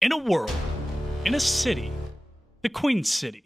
In a world, in a city, the Queen City,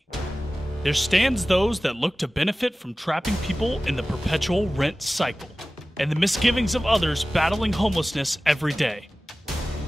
there stands those that look to benefit from trapping people in the perpetual rent cycle and the misgivings of others battling homelessness every day.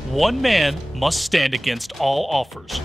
One man must stand against all offers,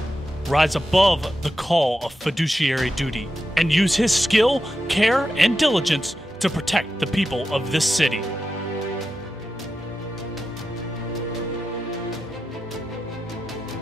rise above the call of fiduciary duty, and use his skill, care, and diligence to protect the people of this city.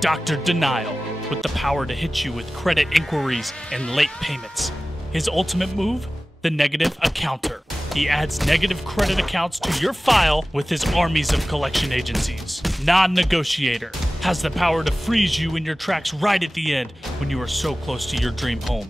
Dr. Denial, with the power to hit you with credit inquiries and late payments. His ultimate move? The negative accounter. He adds negative credit accounts to your file with his armies of collection agencies. Non negotiator has the power to freeze you in your tracks right at the end when you are so close to your dream home.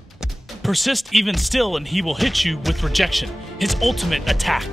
Persist even still, and he will hit you with rejection, his ultimate attack.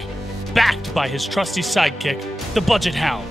Backed by his trusty sidekick, the Budget Hound.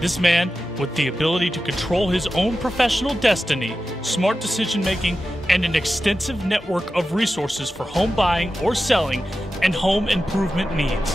This man, with the ability to control his own professional destiny, smart decision making, and an extensive network of resources for home buying or selling and home improvement needs.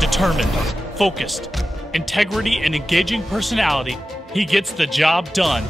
Determined, focused, integrity, and engaging personality, he gets the job done.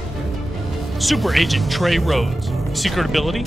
Super Agent Trey Rhodes. Secret ability?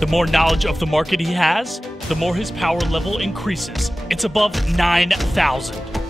The more knowledge of the market he has, the more his power level increases. It's above 9,000.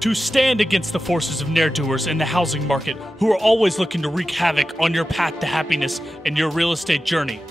To stand against the forces of ne'er-doers in the housing market who are always looking to wreak havoc on your path to happiness and your real estate journey.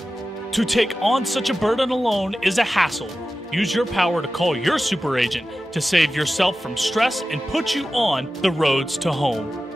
To take on such a burden alone is a hassle. Use your power to call your super agent to save yourself from stress and put you on the Rhodes to home.